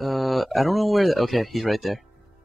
Uh, I don't know where. The, okay, he's right there.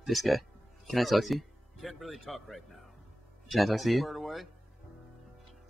This guy. Can I talk to you? Can't really talk right now. Can I talk to you?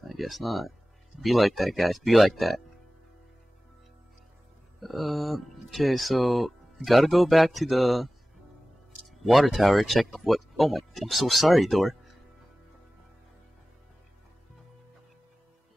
I guess not. Be like that, guys. Be like that. Uh, okay, so gotta go back to the water tower. Check what. Oh my! I'm so sorry, door.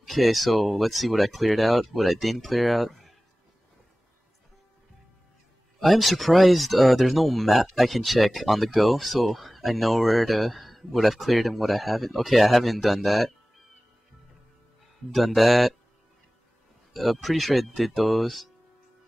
Okay, so let's see what I cleared out, what I didn't clear out. I'm surprised uh, there's no map I can check on the go, so I know where to what I've cleared and what I haven't. Okay, I haven't done that. Done that. Uh, pretty sure I did those.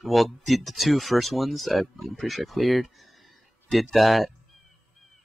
Well, did the two first ones. I'm pretty sure I cleared. Did that.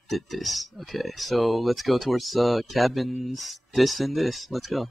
Did this. Okay, so let's go towards uh, cabins. This and this. Let's go.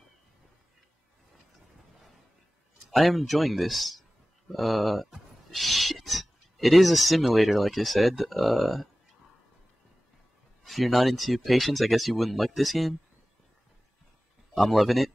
I am enjoying this. Uh, shit. It is a simulator, like I said. Uh, if you're not into patience, I guess you wouldn't like this game. I'm loving it.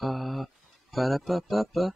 Uh, ba da ba ba ba.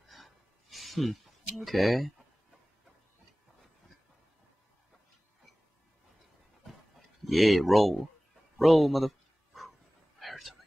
Hmm. Okay. Yeah, roll, roll, mother. I heard something.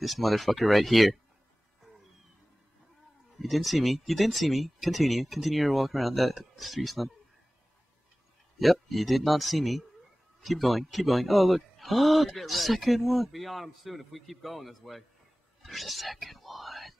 This motherfucker right here. You didn't see me. You didn't see me. Continue. Continue your walk around that street slump. Yep, you did not see me. Keep going. Keep going. Oh, look. Oh, second We'll one. be on him soon if we keep going this way. There's a second one.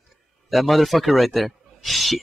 That motherfucker right there. Shit.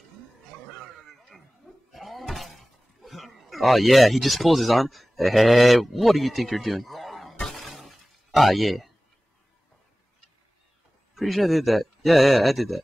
Oh, yeah. He just pulls his arm. Hey, hey, what do you think you're doing? Ah, yeah. Pretty sure I did that. Yeah, yeah, I did that.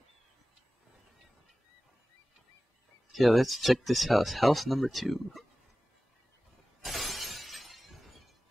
Yeah, let's check this house. House number two.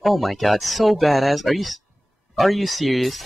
Oh my god, so badass. Are you are you serious?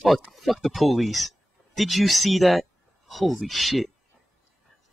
Fuck, fuck the police. Did you see that? Holy shit.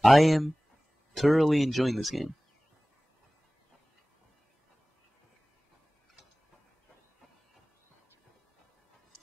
I am thoroughly enjoying this game.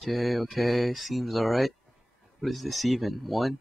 Okay, okay, seems alright. What is this even? One?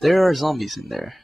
There are zombies in there.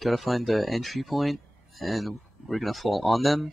Gotta find the entry point, and we're gonna fall on them.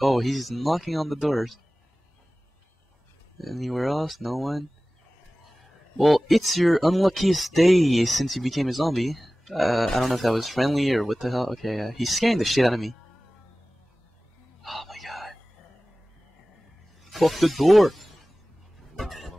Oh, he's knocking on the doors. Anywhere else? No one? Well, it's your unluckiest day since you became a zombie. Uh, I don't know if that was friendly or what the hell. Okay, uh, he's scaring the shit out of me. Oh my god. Fuck the door.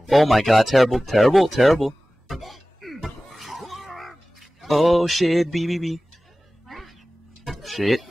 Oh my god, terrible, terrible, terrible. Oh shit, BBB. Shit.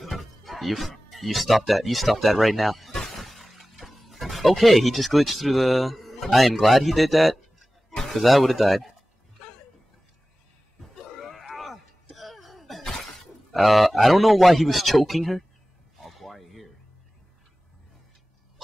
You you stop that. You stop that right now. Okay, he just glitched through the I am glad he did that cuz I would have died. Uh, I don't know why he was choking her. All quiet here.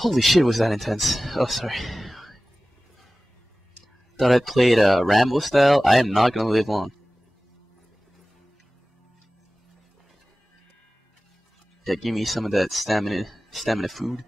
Holy shit, was that intense. Oh, sorry. Thought I played uh, Rambo style. I am not gonna live long. Yeah, give me some of that stamina, stamina food.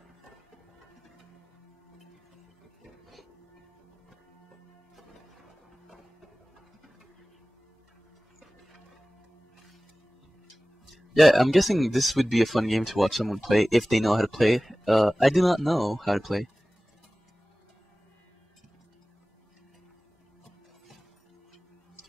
Yeah, I'm guessing this would be a fun game to watch someone play if they know how to play. Uh, I do not know how to play.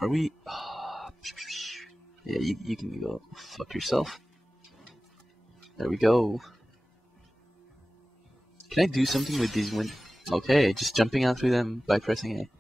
Are we? yeah, you, you can go fuck yourself. There we go. Can I do something with these win? Okay, just jumping out through them by pressing A.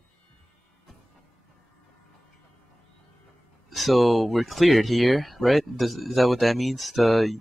So we're cleared here, right? Does, is that what that means? The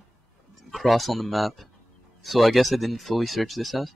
cross on the map. So I guess I didn't fully search this house.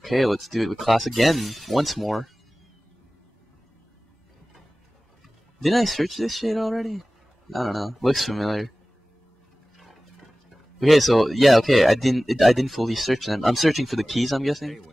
Okay, let's do it with class again, once more. Didn't I search this shit already? I don't know. Looks familiar. Okay, so yeah, okay. I didn't. I didn't fully search them. I'm searching for the keys. I'm guessing.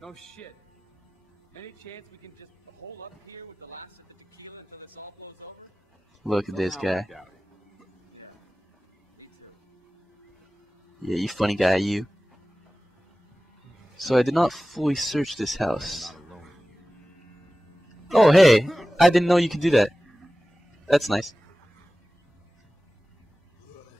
No shit. Any chance we can just hold up here with the last of the tequila until this all blows Look at this guy. Yeah, you funny guy, you. So I did not fully search this house. Not alone here. Oh, hey! I didn't know you could do that. That's nice.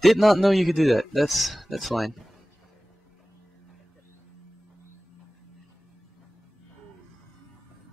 Did not know you could do that. That's that's fine.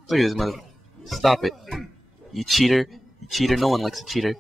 Look at this mother. Stop it. You cheater. You cheater. No one likes a cheater.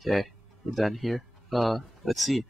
Okay, we're done here. Uh, let's see.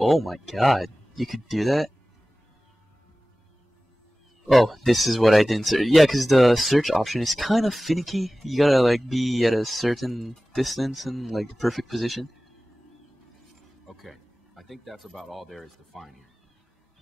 Oh my god. You could do that? Oh, this is what I didn't search. Yeah, because the search option is kind of finicky. You gotta like be at a certain distance and like the perfect position. Okay, I think that's about all there is to find here.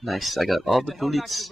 Nice, I got all the Get hell back to bullets.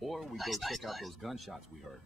Or we Nice, go nice, check out those gunshots we heard.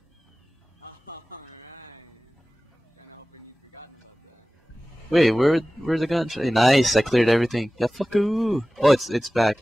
Wait, where where's the gun? Nice, I cleared everything. Yeah, fuck ooh. Oh, it's it's back.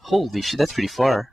Holy shit, that's pretty far.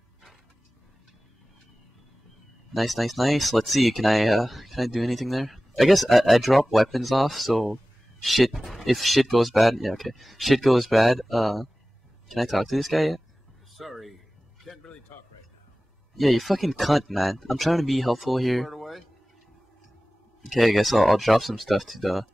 Nice, nice, nice. Let's see. Can I uh can I do anything there? I guess I, I drop weapons off, so shit. If shit goes bad, yeah, okay. Shit goes bad. Uh, can I talk to this guy yet? Sorry, can't really talk right now. Yeah, you fucking cunt, man. I'm trying to be helpful here. Okay, I guess I'll, I'll drop some stuff to the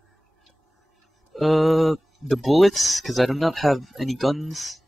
uh the bullets because I do not have any guns.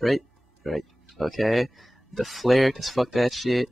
Right, right. Okay, the flare because fuck that shit.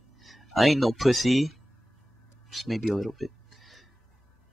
I ain't no pussy. Just maybe a little bit.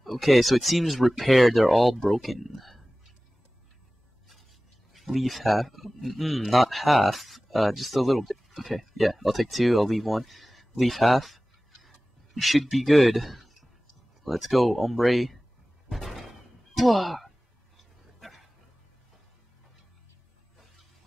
Okay, so it seems repaired. They're all broken. Leave half. Mm-mm, not half. Uh, just a little bit. Okay, yeah. I'll take two. I'll leave one. Leave half. Should be good. Let's go, hombre. Blah.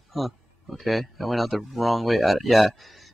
Huh. Okay, I went out the wrong way. I, yeah,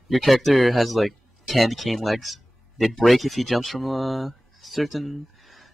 your character has like candy cane legs. They break if he jumps from a certain,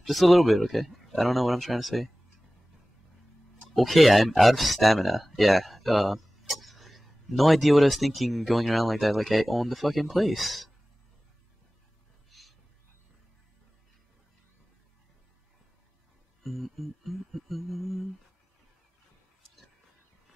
just a little bit. Okay, I don't know what I'm trying to say. Okay, I'm out of stamina. Yeah. Uh, no idea what I was thinking going around like that. Like I own the fucking place. Mm-mm-mm-mm-mm.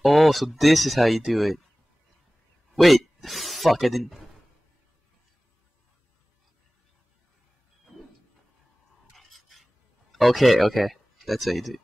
Oh, so this is how you do it. Wait, fuck, I didn't. Okay, okay, that's how you do it.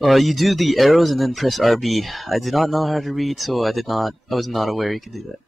Uh, you do the arrows and then press RB. I did not know how to read, so I did not. I was not aware you could do that.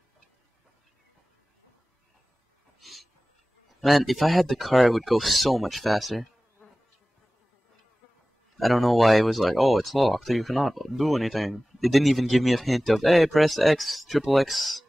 Man, if I had the car, it would go so much faster. I don't know why it was like, oh, it's locked. You cannot do anything. It didn't even give me a hint of, hey, press X, triple X,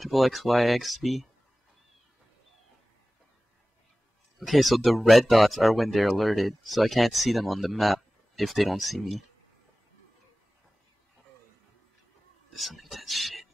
triple X, Y, X, B. Okay, so the red dots are when they're alerted, so I can't see them on the map if they don't see me. This is some intense shit.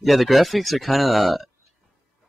Yeah, the graphics are kind of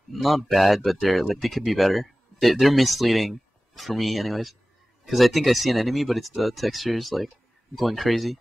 not bad, but they're like they could be better. They they're misleading for me, anyways, because I think I see an enemy, but it's the textures like going crazy.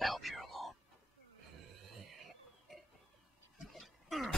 I hope you're alone.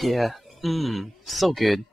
Yeah. Mmm. So good.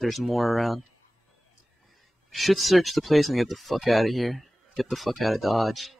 There's more around. Should search the place and get the fuck out of here. Get the fuck out of Dodge.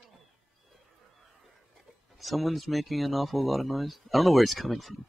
Someone's making an awful lot of noise. I don't know where it's coming from.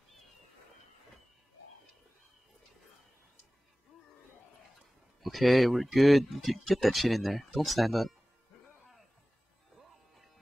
Okay, we're good. Get that shit in there. Don't stand up.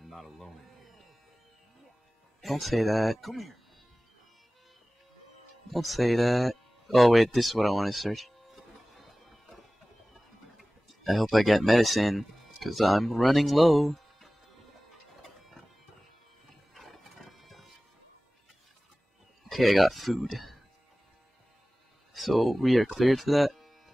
I'm not alone in here. Don't say that. Come here. Don't say that. Oh wait, this is what I want to search. I hope I get medicine, because I'm running low. Okay, I got food. So we are cleared for that.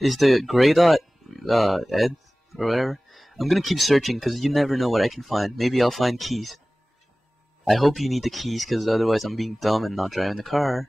Is the gray dot uh, Ed or whatever? I'm gonna keep searching because you never know what I can find. Maybe I'll find keys. I hope you need the keys because otherwise I'm being dumb and not driving the car.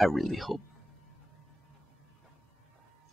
I really hope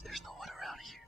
there's no one around here.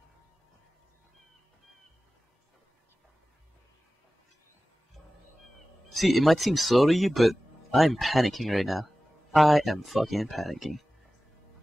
See, it might seem slow to you, but I'm panicking right now. I am fucking panicking.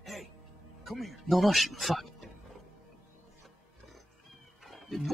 Hey, come here. No, no, fuck.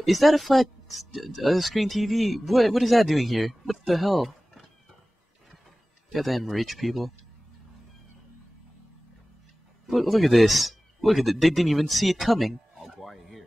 Is that a flat uh, screen TV? What what is that doing here? What the hell? Goddamn rich people. Look, look at this. Look at it. They didn't even see it coming. All quiet here.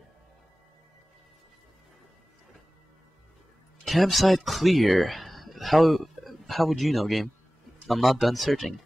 Campsite clear. How how would you know, game? I'm not done searching.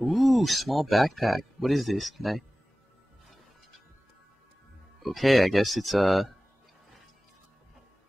Ooh, small backpack. What is this? Can I? Okay, I guess it's uh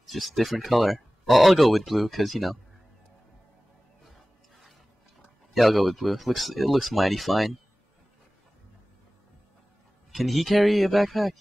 just different color. I'll, I'll go with blue because you know. Yeah, I'll go with blue. looks it looks mighty fine. Can he carry a backpack?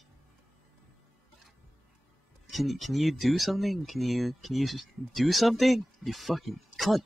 Can can you do something? Can you can you do something? You fucking cunt.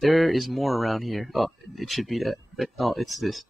There is more around here. Oh, it should be that. Right? Oh, it's this.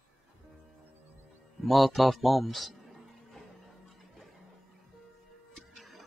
Molotov bombs.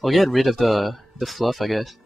I'll get rid of the the fluff, I guess.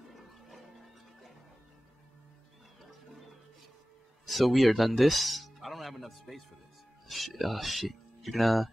So we are done this. I don't have enough space for this. Sh oh shit. You're gonna.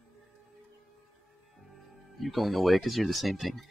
You're going away because you're the same thing.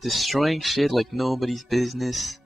Destroying shit like nobody's business.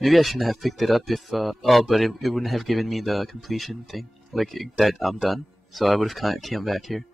Maybe I shouldn't have picked it up if. Uh, oh, but it, it wouldn't have given me the completion thing. Like, that I'm done. So I would have kind of came back here.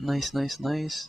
Nice, nice, nice.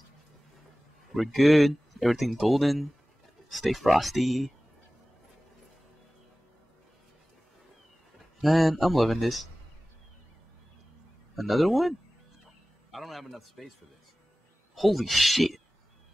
We're good. Everything golden. Stay frosty. Man, I'm loving this. Another one? I don't have enough space for this. Holy shit.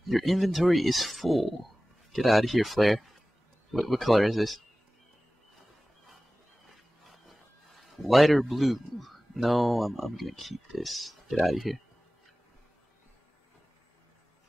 Your inventory is full. Get out of here, Flare. What, what color is this? Lighter blue. No, I'm, I'm gonna keep this. Get out of here.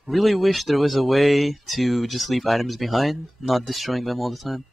Really wish there was a way to just leave items behind, not destroying them all the time.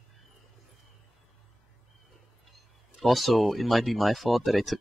Also, it might be my fault that I took.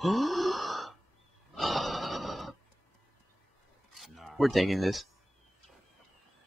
We're taking this.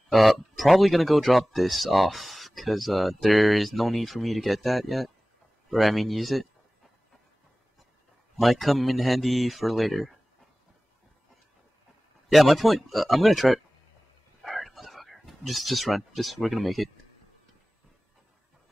Uh, probably gonna go drop this off, cause uh, there is no need for me to get that yet. Or I mean, use it. Might come in handy for later. Yeah, my point. Uh, I'm gonna try. Motherfucker. Just, just run. Just, we're gonna make it.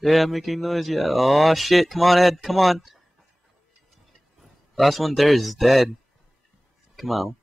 Yeah, I'm making noise. Yeah. Oh shit! Come on, Ed. Come on. Last one there is dead. Come on.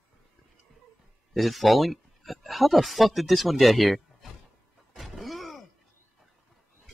Is it following? How the fuck did this one get here?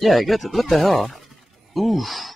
Yeah, I got the, what the hell? Oof.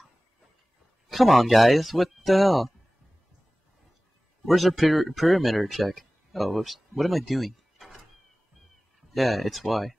Come on, guys. What the hell? Where's our per perimeter check? Oh, whoops. What am I doing? Yeah, it's Y.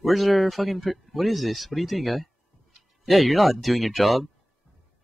Where's our fucking What is this? What are you doing, guy? Yeah, you're not doing your job.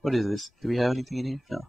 What is this? Do we have anything in here? No.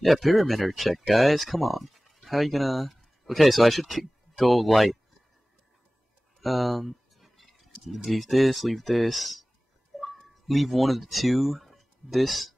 Yeah, perimeter check, guys. Come on. How are you gonna... Okay, so I should go light. Um, leave this, leave this. Leave one of the two, this.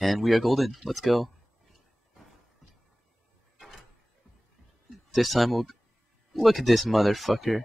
And we are golden. Let's go. This time we'll... Look at this motherfucker.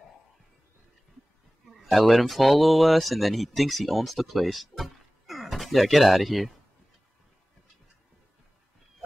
I let him follow us, and then he thinks he owns the place. Yeah, get out of here.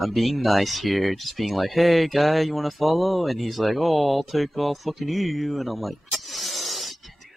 I'm being nice here, just being like, hey guy, you wanna follow? And he's like, oh, I'll take, I'll fucking you. And I'm like, can't do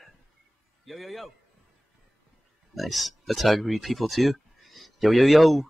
Yo, yo, yo. Nice. That's how I greet people too. Yo, yo, yo.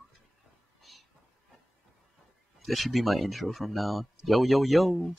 That should be my intro from now on. Yo, yo, yo.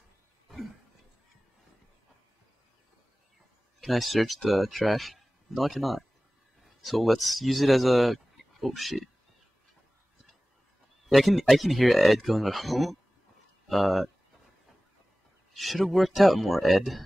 Can I search the trash? No, I cannot. So let's use it as a. Oh shit. Yeah, I can I can hear Ed going like, huh? Uh. Should have worked out more, Ed.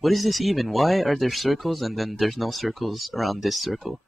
What is this even? Why are there circles and then there's no circles around this circle?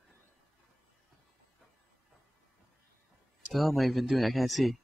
The hell am I even doing? I can't see.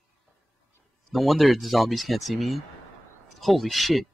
No wonder the zombies can't see me. Holy shit.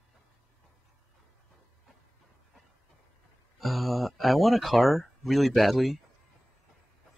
Uh, I want a car really badly.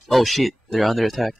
Oh shit, they're under attack.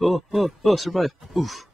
Oh, oh, oh, survive. Oof.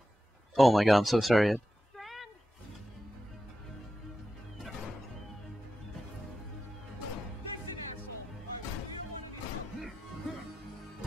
Oh my god, I'm so sorry, Ed.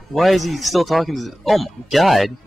Why is he still talking to Oh my god.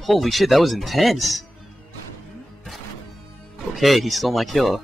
Holy shit, that was intense. Okay, he stole my kill.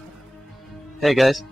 Hey guys.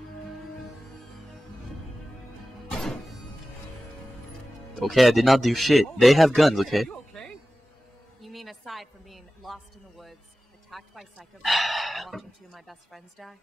Okay, I did not do shit. They have guns, okay? You okay? You mean aside from being lost in the woods, attacked by psychopaths, and watching two of my best friends die?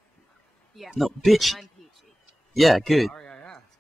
Yeah, No, bitch. I'm peachy. Yeah, good. Sorry I asked.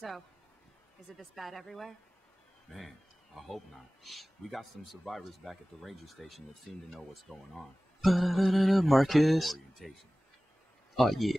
So, is it this bad everywhere? Man, I hope not. We got some survivors back at the ranger station that seem to know what's going on. Marcus. Orientation. Oh yeah.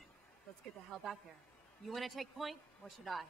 Let's get the hell back there. You want to take point, or should I?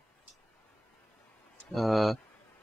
Uh,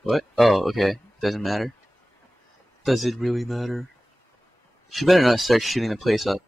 what? Oh, okay. Doesn't matter. Does it really matter? She better not start shooting the place up.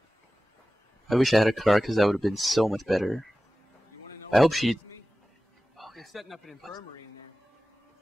I wish I had a car because that would have been so much better. You wanna know I hope she- gets? They're setting up an infirmary in there.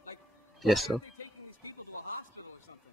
Like, Yes, so. they're taking these people to a hospital or something.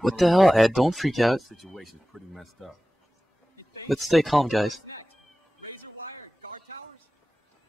What the hell, Ed? Don't freak out. The situation's pretty messed up. Let's stay calm, guys.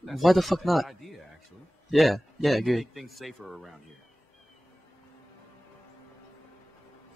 That's Why the fuck not? Idea, actually. Yeah, yeah, good. Make things safer around here.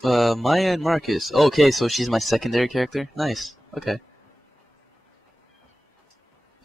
Uh, Maya and Marcus. Okay, so she's my secondary character? Nice. Okay.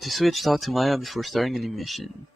To switch, talk to Maya before starting any mission.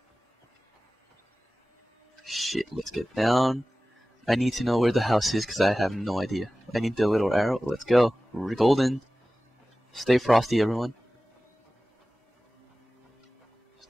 Shit, let's get down. I need to know where the house is because I have no idea. I need the little arrow. Let's go. We're golden. Stay frosty, everyone.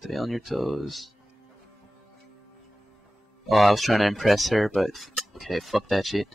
Stay on your toes. Oh, I was trying to impress her, but okay, fuck that shit.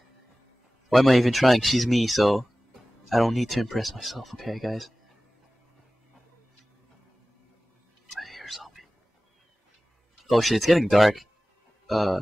Why am I even trying? She's me, so I don't need to impress myself, okay, guys? I hear zombie. Oh shit, it's getting dark. Uh,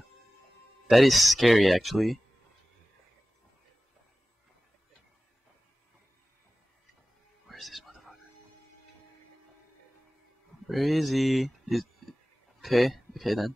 that is scary, actually. Where is he? Is, okay, okay then.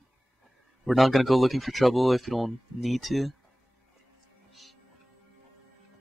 We're not gonna go looking for trouble if we don't need to.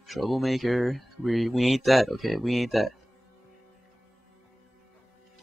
Troublemaker. We we ain't that. Okay, we ain't that.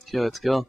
Okay, let's go.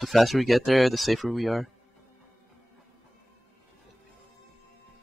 The faster we get there, the safer we are.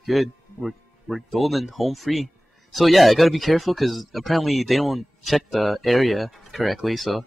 Good. We're we're golden, home free. So yeah, I gotta be careful because apparently they don't check the area correctly. So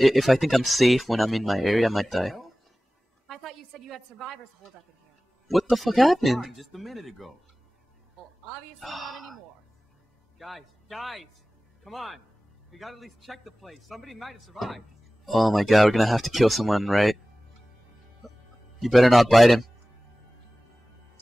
if I think I'm safe when I'm in my area, I might die. I thought you said you had survivors holed up in here. What the fuck happened? Just a minute ago. Well, obviously not anymore. Guys, guys, come on. We gotta at least check the place. Somebody might have survived. Oh my god, we're gonna have to kill someone, right? You better not bite him.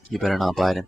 You better not bite him.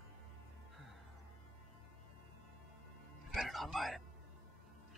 You better not bite him.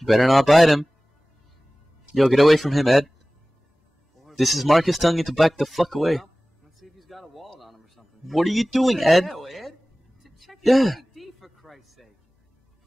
You better not bite him. Yo, get away from him, Ed. This is Marcus telling you to back the fuck away. Let's see if he's got a wallet on him or something. What are you doing, Ed? hell, Ed? To check his Yeah. ID for Christ's sake.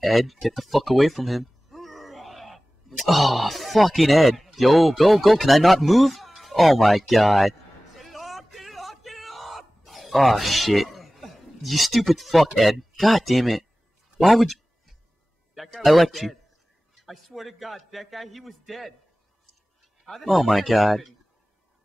Ed, get the fuck away from him. Oh, fucking Ed. Yo, go, go. Can I not move? Oh my god. Oh shit. You stupid fuck, Ed. God damn it. Why would you? I liked you. I swear to God, that guy, he was dead. How the Oh my God.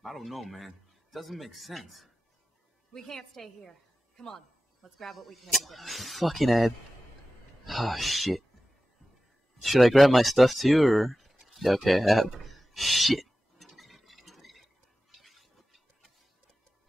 I don't know, man. It Doesn't make sense. We can't stay here. Come on, let's grab what we can get. moving. Fucking Ed. Oh shit. Should I grab my stuff too, or? Okay. I have. Shit.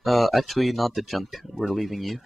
Uh, actually, not the junk. We're leaving you.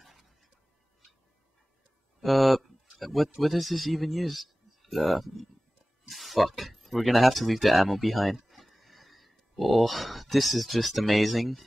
Uh, what what does this even use? Uh, fuck. We're gonna have to leave the ammo behind. Oh, this is just amazing.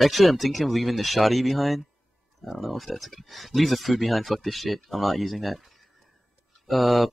Actually, I'm thinking of leaving the shoddy behind. I don't know if that's okay. Leave the food behind. Fuck this shit. I'm not using that. Uh,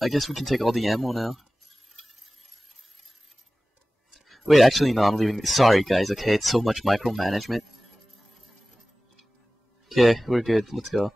I guess we can take all the ammo now. Wait, actually, no. I'm leaving. Sorry, guys. Okay, it's so much micromanagement. Okay, we're good. Let's go.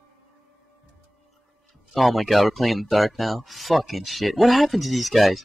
Oh my god, we're playing in the dark now. Fucking shit. What happened to these guys?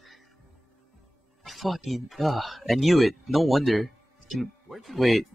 Fucking. Ugh. I knew it. No wonder. Can Wait?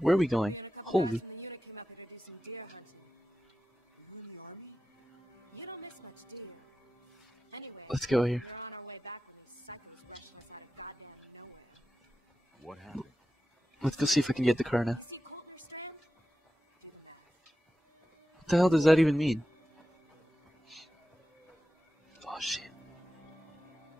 Where are we going? Holy. Let's go here. What happened? Let's go see if I can get the car now. What the hell does that even mean?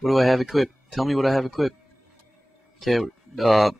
What do I have equipped? Tell me what I have equipped. Okay, uh...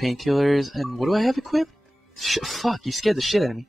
Painkillers, and what do I have equipped? Sh fuck, you scared the shit out of me.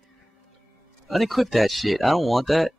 Unequip that shit, I don't want that.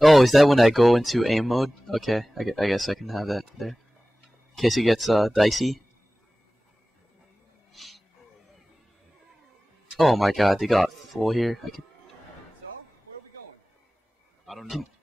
Oh, is that when I go into aim mode? Okay, I gue- I guess I can have that there. In case it gets, uh, dicey. Oh my god, they got full here. I can, So, where are we going? I don't know. Can-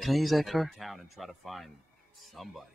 can- I guess can I we use that car? Town and try to find somebody.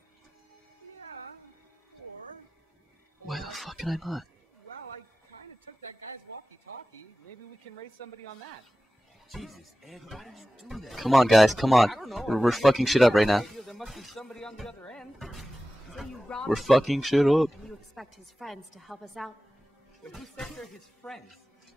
Why the fuck can I not? well, I kind of took that guy's walkie-talkie. Maybe we can race somebody on that. Jesus, Ed, why did you do that? Come on, guys, come on. I don't know. We're, we're fucking shit up right now. There must be somebody on the other end. So you We're fucking shit up. and you expect his friends to help us out? But who said they're his friends?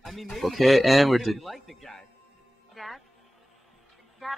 I mean, maybe Okay, and we're really did- like the guy. Dad?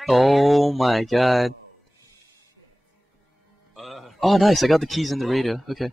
Oh my god. Uh, Oh, nice, I got the keys in the radio. Okay.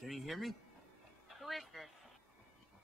can you hear me? Who is this?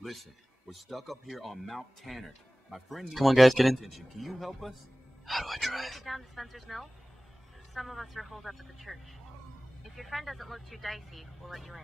Listen, we're stuck up here on Mount Tanner. My friend Come on, guys, get in. Attention. Can you help us? How do I Can you make drive? down to Spencer's Mill? Some of us are holed up at the church. If your friend doesn't look too dicey, we'll let you in.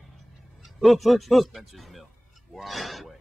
Oh, oh, oh. Spencer's Mill. We're on our way.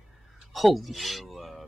Holy shit. We'll, uh,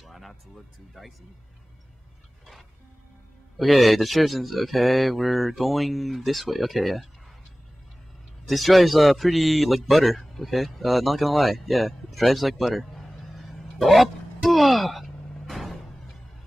try not to look too dicey. Okay, the church okay. We're going this way. Okay, yeah. This drives uh pretty like butter. Okay, uh, not gonna lie. Yeah, drives like butter. Oh,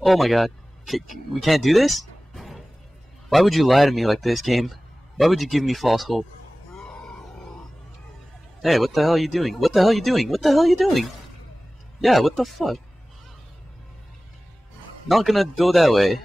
oh my god, ca- we can't do this. Why would you lie to me like this, game? Why would you give me false hope? Hey, what the hell are you doing? What the hell are you doing? What the hell are you doing? Yeah, what the fuck? Not gonna go that way.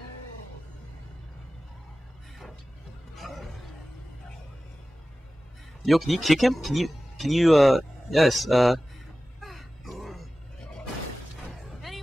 Yo, can you kick him? Can you, can you, uh, yes, uh,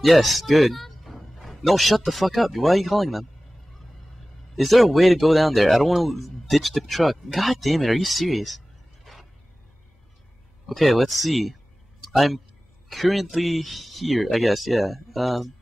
yes, good. No, shut the fuck up. Why are you calling them? Is there a way to go down there? I don't want to ditch the truck. God damn it, are you serious? Okay, let's see. I'm currently here, I guess, yeah. Um,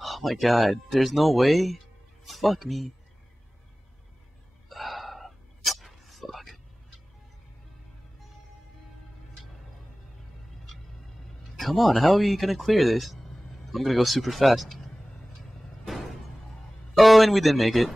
oh my god, there's no way? Fuck me. Come on, how are we gonna clear this? I'm gonna go super fast. Oh, and we didn't make it.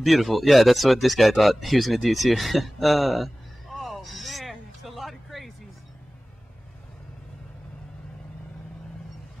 Beautiful. Yeah, that's what this guy thought he was gonna do too. uh, Oh man, it's a lot of crazies.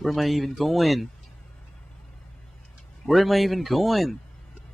where am I even going? Where am I even going?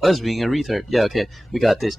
Us being a retard. Yeah, okay, we got this.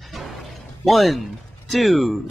One, two,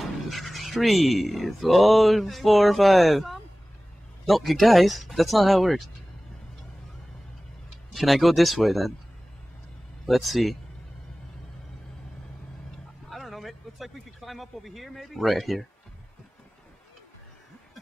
three, four, four, five. No, guys, that's not how it works. Can I go this way then? Let's see. I don't know. ma- Looks like we could climb up over here, maybe. Right here.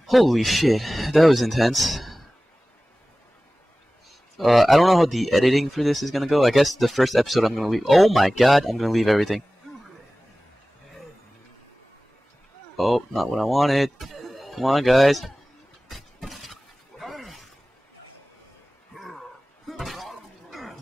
Holy shit, that was intense. Uh, I don't know how the editing for this is gonna go. I guess the first episode I'm gonna leave. Oh my god, I'm gonna leave everything. Oh, not what I wanted. Come on, guys.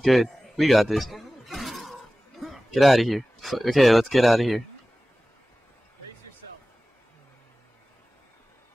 Good. We got this. Get out of here. Okay, let's get out of here.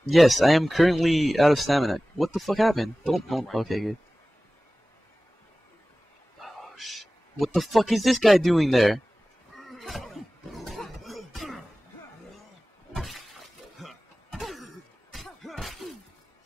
Yes, I am currently out of stamina. What the fuck happened? Don't, don't. Okay, good. Oh, What the fuck is this guy doing there?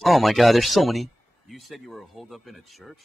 Oh my god, there's so many. You said you were holed up in a church?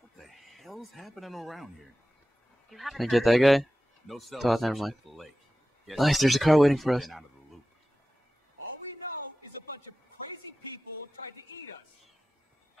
What the hell's happening around here? You haven't Can I get that guy? No cell Thought, never mind. the lake. Nice, there's a car waiting for us. been out of the loop. All we know is a bunch of crazy people tried to eat us.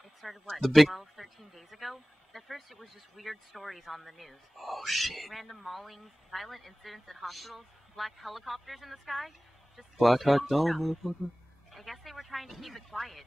It started, what, The big- 12, 13 days ago? At first, it was just weird stories on the news. Oh shit. Random maulings, violent incidents at hospitals. black helicopters in the sky. Just Black Hawk Down, motherfucker. I guess they were trying to keep it quiet.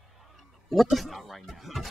What the f- Not right now.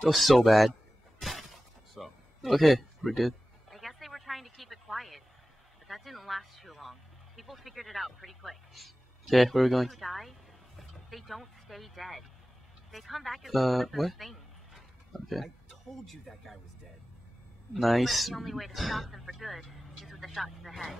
That was so bad. So, Okay, we're good. I guess they were trying to keep it quiet, but that didn't last too long. People figured it out pretty quick. Okay, where are we going? Who die, they don't stay dead. They come back as Uh, one of what? things. Okay, I told you that guy was dead. nice. But the only way to stop them for good is with a shot to the head.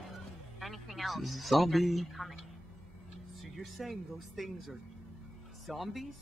Anything else, Zombie. So you're saying those things are zombies?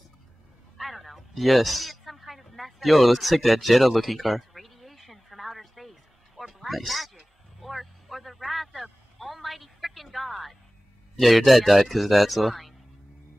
I don't know. Yes. Some kind of messed Yo, let's take that Jetta-looking car. Radiation from outer space, or black Nice. magic, or or the wrath of Almighty frickin' God. Yeah, your dad died because of that, so.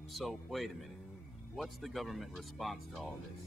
So wait a minute. What's the government response to all this?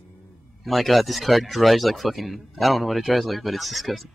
My god, this car drives like fucking. I don't know what it drives like, but it's disgusting.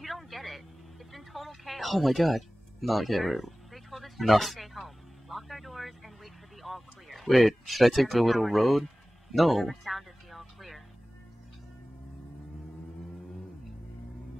You don't get it. It's in total chaos. Oh my god. No, okay, wait. They told us to Enough. stay home, lock our doors, and wait for the all clear. Wait, should I take the little road? No.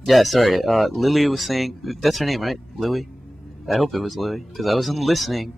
Yeah, sorry. Uh, Lily was saying. That's her name, right? Lily? I hope it was Lily, because I wasn't listening.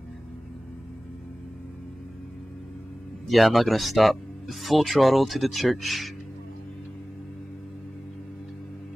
Yeah, I'm not gonna stop. Full throttle to the church.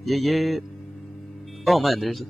Yeah, yeah. Oh man, there's a.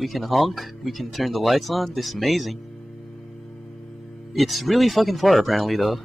We can honk, we can turn the lights on. This is amazing. It's really fucking far, apparently, though.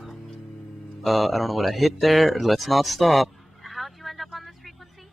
Uh, I don't know what I hit there. Let's not stop. How'd you end up on this frequency?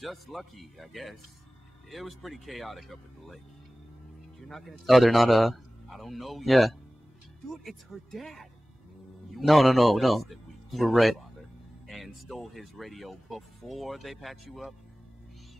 Just lucky, I guess. It was pretty chaotic up at the lake. You're not gonna. Oh, they're not, uh. I don't know. Yeah. yet. Dude, it's her dad. You No, no, no, no. us that we We're right. And stole his radio before they patch you up.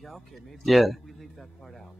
Yeah, okay, maybe Yeah. we leave that part out.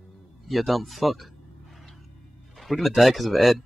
Yeah, dumb fuck. We're gonna die because of Ed.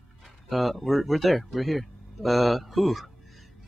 Uh, we're we're there. We're here. Uh, who?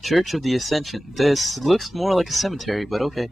Church of the Ascension. This looks more like a cemetery, but okay.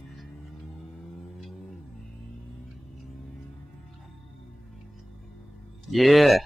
Yeah.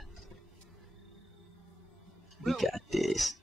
We got this.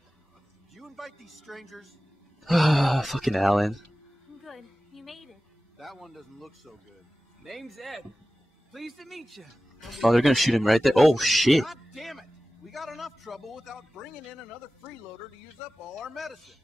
Did you invite these strangers? Ah, fucking Alan. Good. You made it. That one doesn't look so good. Name's Ed. Pleased to meet you. Oh, they're gonna shoot him right there. Oh shit. Without bringing in another freeloader to use up all our medicine.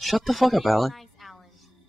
Shut the fuck up, Alan. Nice, Alan.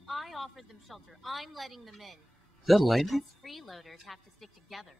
I offered them shelter. I'm letting them in. Is that lightning? Us freeloaders have to stick together.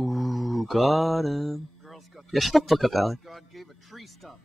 Ooh, got him. Girls got Yeah, shut the fuck up, Alan. God gave a tree stump.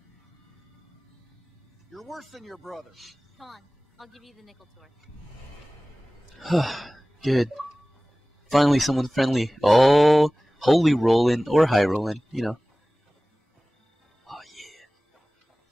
You're worse than your brother. Come on, I'll give you the nickel tour. Good. Finally, someone friendly. Oh, holy rolling or high rolling, you know.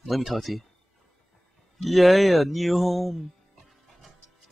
Let me talk to you. Yeah, yeah, new home.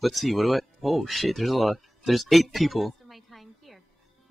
Let's see. What do I? Oh shit. There's a lot. There's eight people. Most of my time here,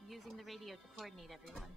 using the radio to coordinate everyone.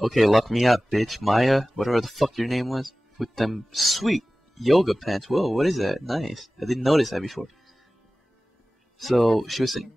Okay, lock me up, bitch. Maya, whatever the fuck your name was, with them sweet yoga pants. Whoa, what is that? Nice. I didn't notice that before. So she was saying.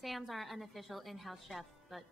Sam's our unofficial in-house chef, but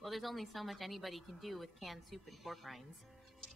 well, there's only so much anybody can do with canned soup and pork rinds.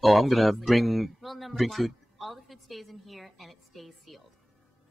Oh, I'm gonna bring. Bring one: food. all the food stays in here and it stays sealed.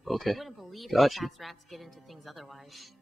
Okay. You wouldn't believe Got how fast rats get into things otherwise.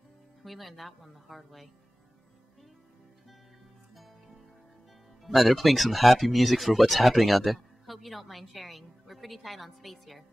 We learned that one the hard way. Man, they're playing some happy music for what's happening out there. Hope you don't mind sharing. We're pretty tight on space here.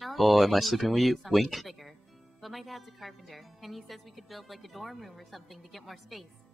Alan Oh, am I sleeping with you? Wink. Bigger, but my dad's a carpenter, and he says we could build like a dorm room or something to get more space.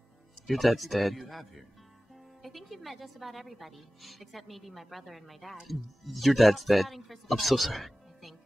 Your dad's dead. you? I think you've met just about everybody, except maybe my brother and my dad. Your dad's dead. out scouting for I'm so sorry. I think.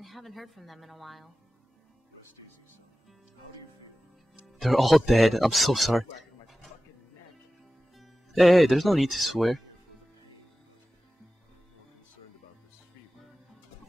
I haven't heard from them in a while. They're all dead. I'm so sorry. Hey, hey, there's no need to swear. concerned about this fever.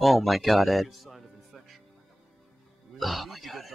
Oh my god, Ed. Be a sign of infection. We Oh my God. get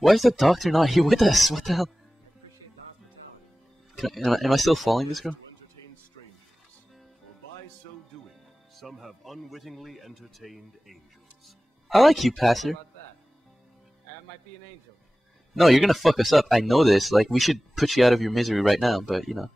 Why is the doctor not here with us? What the hell? I, am, I, am I still following this girl? Some have unwittingly entertained angels. I like you, Pastor. No, you're gonna fuck us up. I know this. Like, we should put you out of your misery right now, but, you know.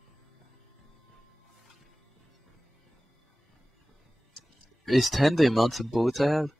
Is 10 the amount of bullets I have?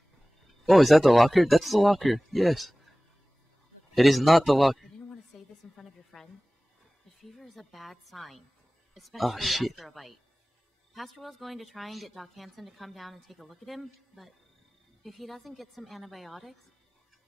Oh, is that the locker? That's the locker. Yes. It is not the locker. I didn't want to say this in front of your friend, but fever is a bad sign, especially Ah, shit. after a bite. Pastor Will's going to try and get Doc Hanson to come down and take a look at him, but if he doesn't get some antibiotics,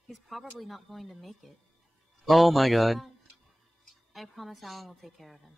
he's probably not going to make it. Oh my god. I promise Alan will take care of him.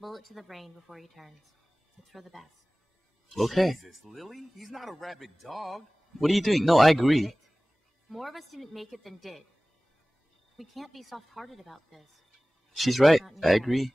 Bullet to the brain before he turns. It's for the best. Okay. Jesus, Lily, he's not a rabid dog. What are you doing? No, I agree. More of us didn't make it than did. We can't be soft-hearted about this. She's right. I agree.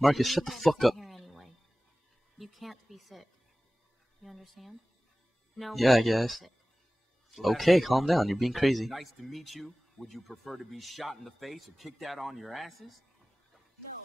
Marcus, shut the fuck up. Anyway. You can't be sick. You understand? No. Yeah, I guess. sick. So that's Okay, calm down. You're being crazy. Nice to meet you. Would you prefer to be shot in the face or kicked out on your asses?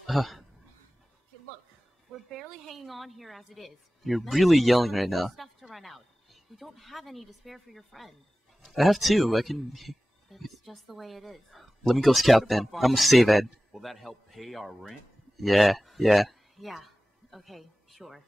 Uh, Okay, look, we're barely hanging on here as it is. you're Medicine really yelling right now. Stuff to run out. We don't have any to spare for your friend. I have two. I can. That's just the way it is. Let me go scout then. I'm gonna save Ed. Will that help pay our rent? Yeah, yeah. Yeah. Okay, sure.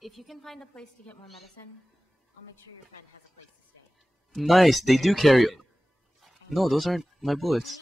If you can find a place to get more medicine, I'll make sure your friend has a place to stay. Nice. They do carry. No, those aren't my bullets.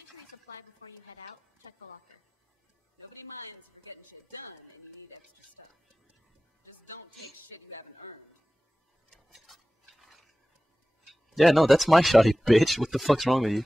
Yeah, no, that's my shotty, bitch. What the fuck's wrong with you?